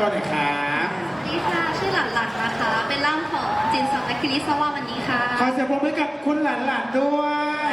ตัวหน่อยครับดีค่ะ ชื่อหลันหลันนะคะ เป็นร่างของจินซอนและคิริสวาวันนี้ค่ะ ขอเสียงปรบมือกับคุณหลันหลันด้วย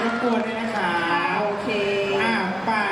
รบกวนด้วยนะคะโอเค อ่าไป่า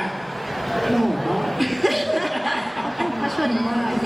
โอ้โหเขาชวน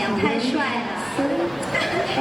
ยังไทยช่วยนะ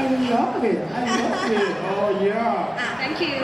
I love it I love it oh yeah อะ thank you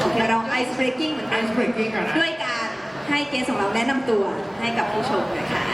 โอเคเรา ice breaking เหมือนกัน Ice breaking ก่อนนะ ด้วยการให้เกสของเราแนะนำตัวให้กับผู้ชมนะคะ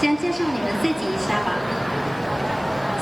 先介绍你们自己一下吧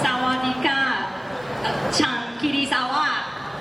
萨瓦迪卡，呃，唱基里萨瓦，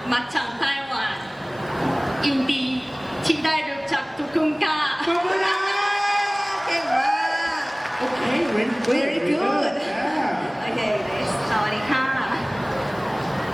马唱台湾，印地，期待入场ทุกคนค่ะ ขอบคุณนะ เก่งมาก โอเค very good Very good อ่า โอเค next สวัสดีค่ะ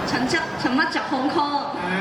ฉันจะฉันมาจากฮ่องกง อ่า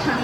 ฉัน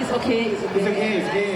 it's okay it's it's okay it's okay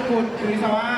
คือคุณคริสวา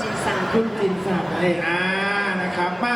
จินซัง คุณจินสับเลยอ่านะครับมา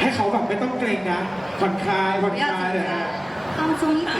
ให้เขาแบบไม่ต้องเกรงนะผ่อนคลายผ่อนคลายเลยนะ 放松一点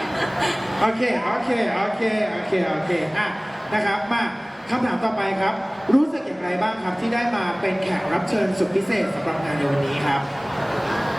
โอเค โอเค โอเค โอเค โอเค อ่ะ นะครับ มาคำถามต่อไปครับ รู้สึกอย่างไรบ้างครับที่ได้มาเป็นแขกรับเชิญสุดพิเศษสำหรับงานในวันนี้ครับ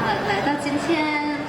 呃来到今天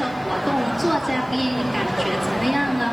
的活动做嘉宾感觉怎么样呢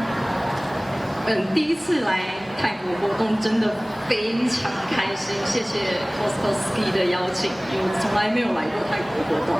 嗯，第一次来 泰国活动真的非常开心，谢谢 Costco Ski 的邀请，因为我从来没有来过泰国活动。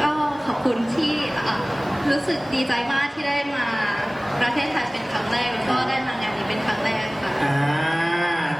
ก็ขอบคุณที่อ่ะรู้สึกดีใจมากที่ได้มาประเทศไทยเป็นครั้งแรกแล้วก็ได้มางานนี้เป็นครั้งแรกค่ะ อ่า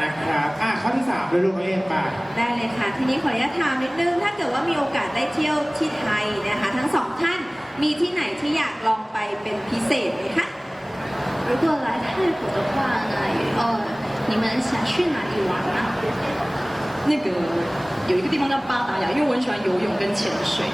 นะครับ อ่ะ ข้อที่สามเลยลูกเอ็มป่ะ ได้เลยค่ะ ทีนี้ขออนุญาตถามนิดนึง ถ้าเกิดว่ามีโอกาสได้เที่ยวที่ไทยนะคะ ทั้งสองท่านมีที่ไหนที่อยากลองไปเป็นพิเศษไหมคะ 如果来泰国的话呢，呃，你们想去哪里玩呢？那个有一个地方叫巴达雅，因为我很喜欢游泳跟潜水，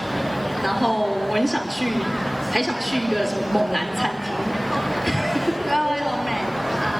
然后我很想去，还想去一个什么猛男餐厅。 ก็โรงแรมอ่า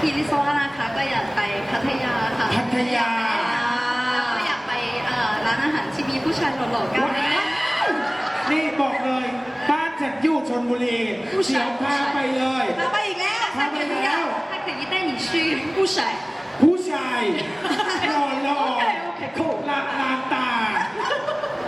พิริโซวานะคะก็อยากไปพัทยาค่ะ พัทยา แล้วก็อยากไปเอ่อร้านอาหารที่มีผู้ชายหล่อๆกัน ว้าวนี่บอกเลย บ้านฉั นอยู่ชนบุรี ผู้ชาย เดี๋ยวพาไปเลย เราไปอีกแล้ว พาไปแล้ว 他可以带你去不甩， ผู้ชายหล่อหล่อ OK OK cool。 ลาลาตา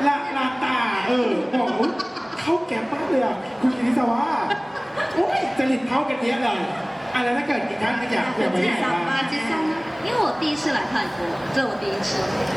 ลาลาตา เออ บอกอุ๊ยเข้าแก๊ปมากเลยอ่ะ คุณคิริสวะโอ้ยจริตเท่ากันเนี้ยเลยอ่ะแล้วถ้าเกิดอีกท่านอยากอยากไปที่ไหนบ้าง 啊，接送呢？ 因为我第一次来泰国，这我第一次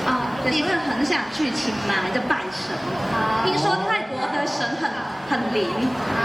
啊，可是很想去清迈的拜神。听说泰国的神很很灵啊，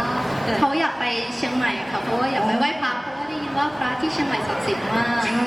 เขาอยากไปเชียงใหม่ค่ะเพราะว่าอยากไปไหว้พระเพราะว่าได้ยินว่าพระที่เชียงใหม่ศักดิ์สิทธิ์มาก ใช่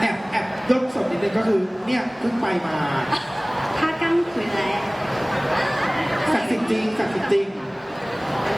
แอบแอบยกสดนิดนึงก็คือเนี่ยเพิ่งไปมา 他刚回来， ศักดิ์สิทธิ์จริงศักดิ์สิทธิ์จริง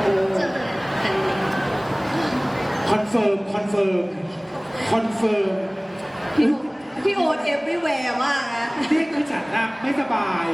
เออ 真的很灵。 คอนเฟิร์มคอนเฟิร์มคอนเฟิร์ม พี่โอ๊ตพี่โอ๊ต everywhere มากนะ นี่คือฉันอะไม่สบาย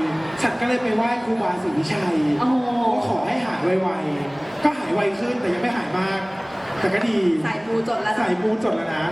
ฉันก็เลยไปไหว้ครูบาศรีวิชัยโอ้ ก็ขอให้หายไวๆ ก็หายไวขึ้นแต่ยังไม่หายมาก แต่ก็ดีสายมูจดแล้วนะใส่มูจดแล้วนะ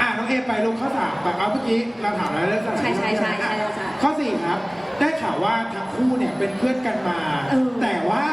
อะน้องเอไปลงข้อสามแบบเอาเมื่อกี้เราถามแล้วเรื่องสถานที่ใช่ใช่ใช่ท่องเที่ยวใช่ข้อสี่ครับ ได้ข่าวว่าทั้งคู่เนี่ยเป็นเพื่อนกันมา เออ แต่ว่า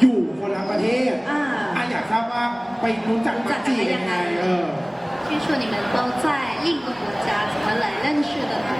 อยู่คนละประเทศ อ่า อะอยากทราบว่าไปรู้จักรู้จัมักกกันจีได้ยัยังงไงไง เออ 据说你们都在另一个国家，怎么来认识的呢？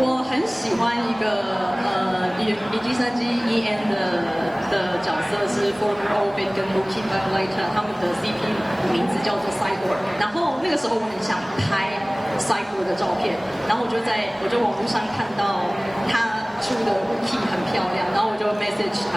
我很喜欢一个呃比比基山鸡 EN 的的角色是 Former Orbit 跟 Lucky b a l i g h t 他们的 CP 名字叫做 Cyborg。然后那个时候我很想拍 Cyborg 的照片，然后我就在我就网络上看到他出的 Lucky 很漂亮，然后我就 message 他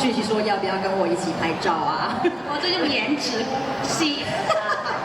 讯息说要不要跟我一起拍照啊？我就用颜值吸引他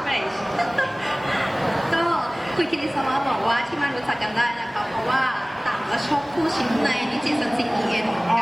对ก็คุณคิริสวะบอกว่าที่มารู้จักกันได้นะคะเพราะว่าต่างก็ชอบคู่ชิ้นในนิจิสันสิงเอ็นเหมือน อ๋อ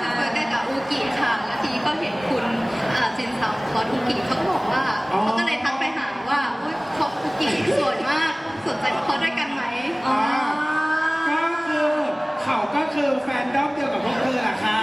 กันเคยได้กับอูกิค่ะ แล้วทีนี้ก็เห็นคุณอ่าจินซังคอสอูกิเขาก็บอกว่า อ๋อ เขาก็เลยทักไปหาว่าอุ๊ยคอสอูกิสวยม นด้อมเดียวกับพวกเธอแหละค่ะ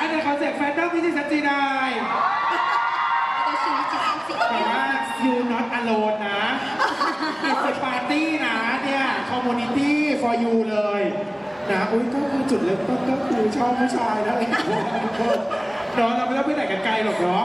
อันนี้เขาเสียงแฟนด้อมที่ที่ชัดจีได้ก็ชื่อนิจิสันสิงแต่ว่า you not alone นะ it's a party นะเนี่ย community for you เลยนะอุ้ยก็คือจุดเริ่มต้นก็คือชอบผู้ชายนะอะไรอย่างเงี้ยทุกคนเนาะเราไม่ต้องไปไหนกันไกลหรอกเนาะ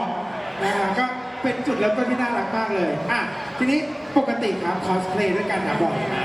นะฮะก็เป็นจุดเริ่มต้นที่น่ารักมากเลยอะทีนี้ปกติครับคอสเพลย์ด้วยกันนะบ่อยไหม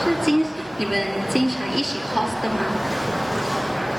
是经你们经常一起 cos 的吗？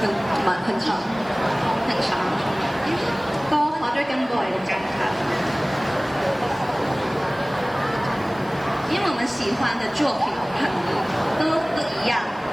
很蛮很长。很长。ก็คอสด้วยกันบ่อยเหมือนกันค่ะ因为我们喜欢的作品很都都一样，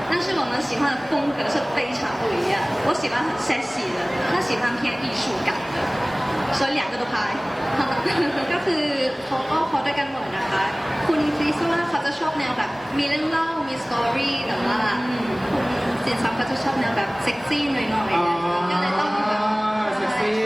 但是我们喜欢的风格是非常不一样。我喜欢很 sexy 的，他喜欢偏艺术感的， เฉินหยกับตัวพาย ก็คือเขาก็เขาด้วยกันหมดนะคะ คุณคริสว่าเขาจะชอบแนวแบบ มีเรื่องเล่ามีสตอรี่แต่ว่าคุณสินซับเขาจะชอบแนวแบบเซ็กซี่หน่อยๆก็เลยต้องแบบเซ็กซี่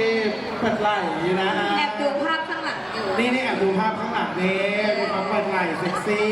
เปิดไหล่นะ แอบดูภาพข้างหลังอยู่นี่นี่แอบดูภาพข้างหลังนี่มีความเปิดไหล่เซ็กซี่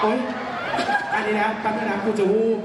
โอ้ยอันนี้นะแป๊บนึงนะกูจะวูบ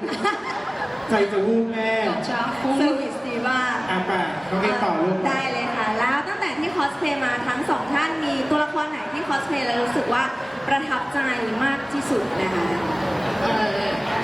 ใจจะวูบแม่ จ้าเซอร์วิสดีมาก อ่ะแปะน้องเอ็กต่อลูก ได้เลยค่ะ แล้วตั้งแต่ที่คอสเพลย์มาทั้งสองท่านมีตัวละครไหนที่คอสเพลย์แล้วรู้สึกว่าประทับใจมากที่สุดนะคะ 呃，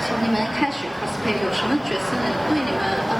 从你们开始 cosplay 有什么角色对你们呃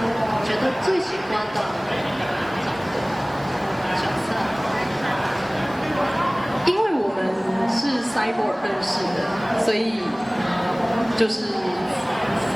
觉得最喜欢的角色？因为我们是 cyborg 认识的，所以就是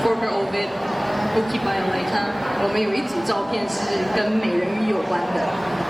Forber Ovid、Uki b i o l i t a 我们有一组照片是跟美人鱼有关的，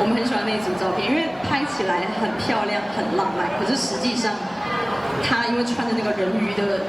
我们很喜欢那组照片，因为拍起来很漂亮、很浪漫，可是实际上。她因为穿着那个人鱼的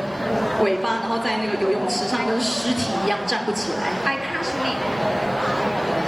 尾巴，然后在那个游泳池上跟尸体一样站不起来。 ไอคาชูนิ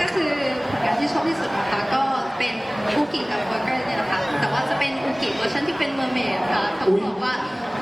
ก็คือผลงานที่ชอบที่สุดนะคะก็เป็นอุกิกับเบอร์เกอร์เนี่ยนะคะแต่ว่าจะเป็นอุกิเวอร์ชันที่เป็นเมอร์เมดค่ะเขาบอกว่า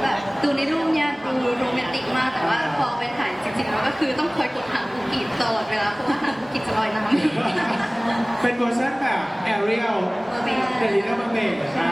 แบบดูในรูปเนี่ยดูโรแมนติกมากแต่ว่าพอไปถ่ายจริงๆแล้วก็คือต้องคอยกดหางอุกิตลอดเวลาเพราะว่าหางอุกิจะลอยน้ำ เป็นเวอร์ชันแบบแอเรียล Mermaid เป็นลีน่าเมอร์เมดอ่า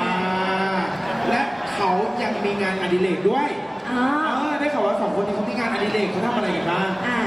และเขายังมีงานอดิเรกด้วย อ๋อ เออได้ข่าวว่าสองคนนี้เขามีงานอดิเรกเขาทำอะไรกันบ้าง อ่า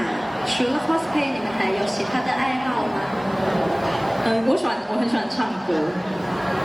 除了 cosplay，你们还有其他的爱好吗？嗯，我喜欢，我很喜欢唱歌。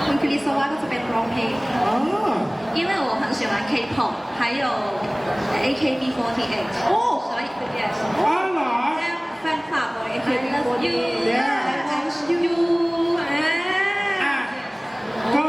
คุณคริสว่าก็จะเป็นร้องเพลง อ๋อ 因为我很喜欢 K-pop，还有 AKB48。哦，所以 yes。 อ๋อเหรอ แฟนคลับของ I AKB48 love you. Yeah. I love you. อ่า อ่ะก็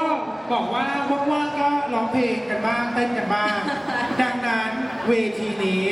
บอกว่าว่างๆก็ร้องเพลงกันบ้างเต้นกันบ้าง ดังนั้นเวทีนี้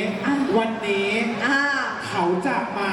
วันนี้ อ่า เขาจะมา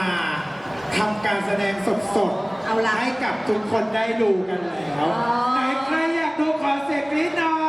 ทำการแสดงสดๆ เอาล่ะ ให้กับทุกคนได้ดูกันแล้ว อ๋อ ไหนใครอยากดูขอเสียงกรี๊ดหน่อย ย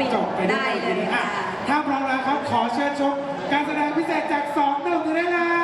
มาปิดจบไปด้วยกันทีนี้อะถ้าพร้อมแล้วครับขอเชิญชมการแสดงพิเศษจากสองหนุ่มดูได้เลย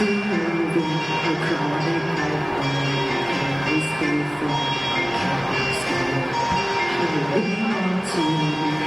We stay from our sky.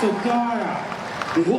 สุดยอดอะโอ้โห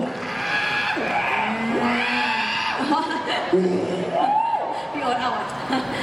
พี่โอ๊ตเอาอะ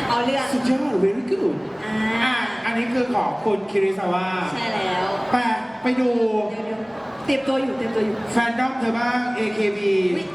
เอาเรื่องสุดยอด very good อ่าอะอันนี้คือของคุณคิริซาวะใช่แล้วไปไปดูเดี๋ยวเดี๋ยวเตรียมตัวอยู่เตรียมตัวอยู่ แฟนดอมเธอบ้าง AKB อุ๊ย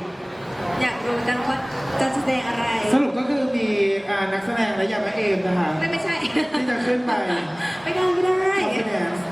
อยากรู้จังว่าจะแสดงอะไร สรุปก็คือมีอ่านักแสดงและยามาเอมนะคะ ไม่ไม่ใช่ที่จะขึ้นไป ไม่ได้ไม่ได้คอนฟิเดนซ์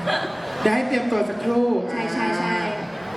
เดี๋ยวให้เตรียมตัวสักครู่ใช่ใช่ใช่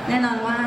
แน่นอนว่า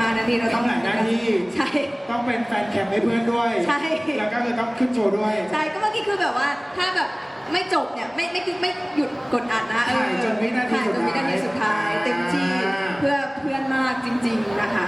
มานาทีเราต้องทำหลายหน้าที่ใช่ ต้องเป็นแฟนแคมให้เพื่อนด้วยใช่ แล้วก็คือต้องขึ้นโชว์ด้วย ใช่ก็เมื่อกี้คือแบบว่าถ้าแบบไม่จบเนี่ยไม่ไม่คือไม่หยุดกดอัดนะเออถ่ายจนวินาทีถ่ายจนวินาทีสุสุดดท้าท้ายยเต็มที่อ่าเพื่อเพื่อนมากจริง ๆนะคะ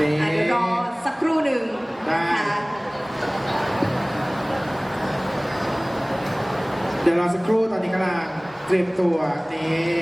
นี่อะเดี๋ยวรอสักครู่หนึ่งได้นะคะเดี๋ยวรอสักครู่ตอนนี้กำลังเตรียมตัวนี่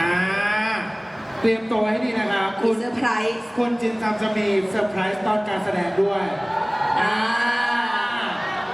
อ่าเตรียมตัวให้ดีนะครับมีคุณเซอร์ไพรส์คุณจินจำจะมีเซอร์ไพรส์ตอนการแสดงด้วยอ่า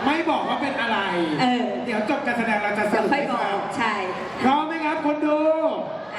ไม่บอกว่าเป็นอะไร เออ เดี๋ยวจบการแสดงเราจะสเดี๋ยวรุปค่อยให้บอฟังกใช่พร้อมไหมครับคนดู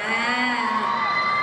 อ่า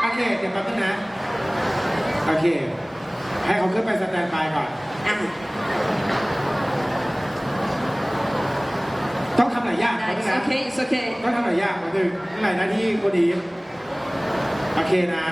โอเค เดี๋ยวแป๊บนึงนะ โอเค ให้เขาขึ้นไปสแตนบายก่อน อะ ต้องทำหลายอย่างได้นะโอเค it's okay ต้องทำหลายอย่างนะคือหลายหน้าที่คนดีโอ เคนะ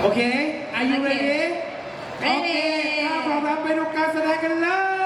โอเค Are you โอเค ready โอเค Ready ถ้าพร้อมแล้วไปดูการแสดงกันเลย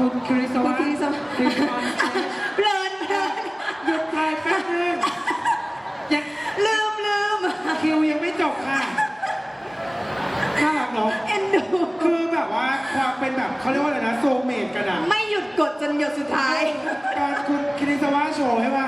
คุณคริสคุณวัคิริซาวะคริสวัสเพลินเพลินหยุดถ่ายแป๊บนึงยังลืมลืมคิวยังไม่จบค่ะน่ารักเนาะ เอ็นดู คือแบบว่าความเป็นแบบเขาเรียกว่าอะไรนะโซเมดกันอะไม่หยุดกดจนหยดสุดท้าย ตอนคุณคริสวะโชว์ใช่ป่ะ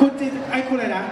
คุณจินไอ้คุณอะไรนะ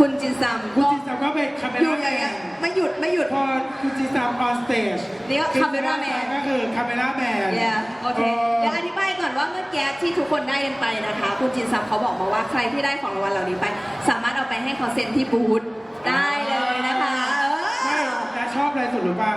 คุณจินซัมคุณก็จินซัมก็เป็นคาเมอยู่ราอย่างแมเงี้ยนไม่หยุดไม่หยุด พอคุณจินซัมออนสเตจนี่ก็ cameraman ก็คือคาเมราแมนเย้โอเคเดี๋ยวอธิบายก่อนว่าเมื่อกี้ที่ทุกคนได้กันไปนะคะ คุณจินซัมเขาบอกมาว่าใครที่ได้ของรางวัลเหล่านี้ไป สามารถเอาไปให้เขาเซ็นที่บูธได้เลยนะคะเอไม่อ แต่ชอบอะไรสุดหรือป่ะ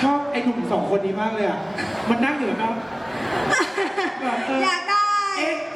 ชอบไอ้หนุ่มสองคนนี้มากเลยอะ มันนั่งอยู่แล้วแบบเออ อยากได้เอ๊ะ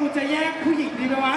กูจะแยกผู้หญิงดีไหมวะ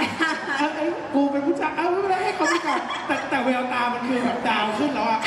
เออเอ้ยกูเป็นผู้ชายเอ้าไม่เป็นไรให้เขาไปก่อนแต่แต่แววตามันคือแบบดาวขึ้นแล้วอ่ะ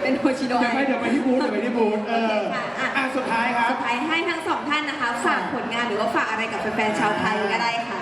เป็นโฮชิโด เดี๋ยวไปเดี๋ยวไปที่บูธเดี๋ยวไปที่บูธเออ ค่ะอ่ะ อ่ะสุดท้ายครับ สุดท้ายให้ทั้งสองท่านนะคะ ฝากผลงานหรือว่าฝากอะไรกับแฟนๆชาวไทยก็ได้ค่ะ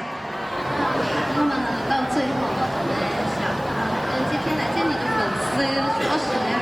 那么呢，到最后我们想啊，跟今天来见你的粉丝有说什么样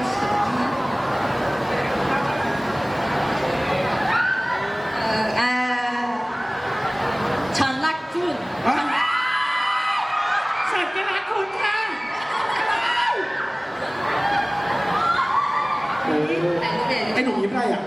ไอ้หนุ่มยิ้มอะไอะ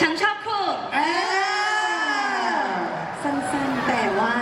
ฉันชอบคุณสั้นๆแต่ว่า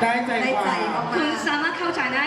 ได้ใจได้กว่า มากคุณสามารถเข้าใจไหม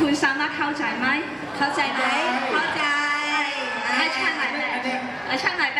คุณสามารถเข้าใจไหมเข้าใจไหมเข้าใจไอ้ช่างไหนไอ้ช่างไหน่อ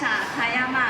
ชาทายามะ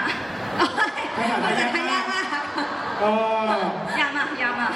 ภาษาไทยยามะ มะเออ ยามะยามะ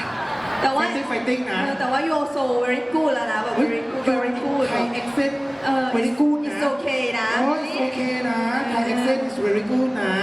แต่ว่า fighting งนะแต่ว่าโยโซ very good แล้วนะแบบ very good very good ไทยเอ็กเซนเออ เวริกูดนะ it's okay นะ โอ้ยโอเนะไทยเอ็กเซน is very good นะ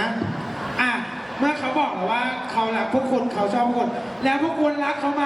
อะ เมื่อเขาบอกแล้วว่าเขาหลักพวกคนเขาชอบพวกคน แล้วพวกคนรักเขาไหม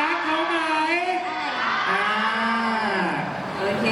รักเขาไหมอ่า โอเค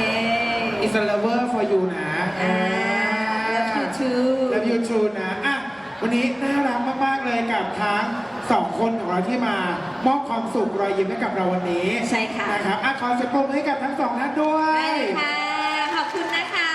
It's a lover for you นะอ่า love you too Love you too นะอะวันนี้น่ารักมาก ๆ เลยกับทั้งสองคนของเราที่มามอบความสุขรอยยิ้มให้กับเราวันนี้ใช่ค่ะ นะครับอะขอเสียงปรบมือให้กับทั้งสองท่านด้วยได้เลยค่ะ ขอบคุณนะคะ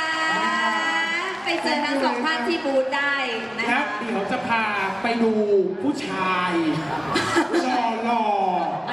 ไปเจอทั้งสองท่านที่บูธได้นะครัคะบเดี๋ยวจะพาไปดูผู้ชายหล่อหล่อ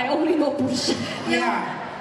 I only know push ๆเนี่ย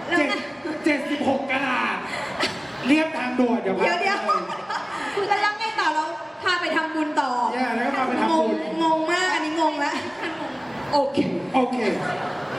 แล้วเจ็ดเจ็ดสิบหกกะลาด เรียบทางด่วนเดี๋ยวพาเดี๋ยวเดี๋ยวไปคุณกำลังไงต่อเราพาไปทำบุญต่อเนี่ยแล้วก็พาไปทำบุญงงงมากอันนี้งงแล้วโอเคโอเค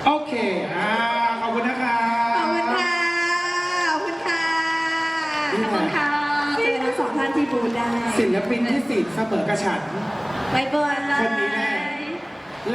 โอเคอ่าขอบคุณนะคะขอบคุณค่ะขอบคุณค่ะนี่ไงเจอทั้งสองท่านที่บูธได้ศิลปินที่สิเสมอกับฉันบายบายคนนี้แน่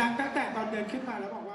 รักตั้งแต่ตอนเดินขึ้นมาแล้วบอก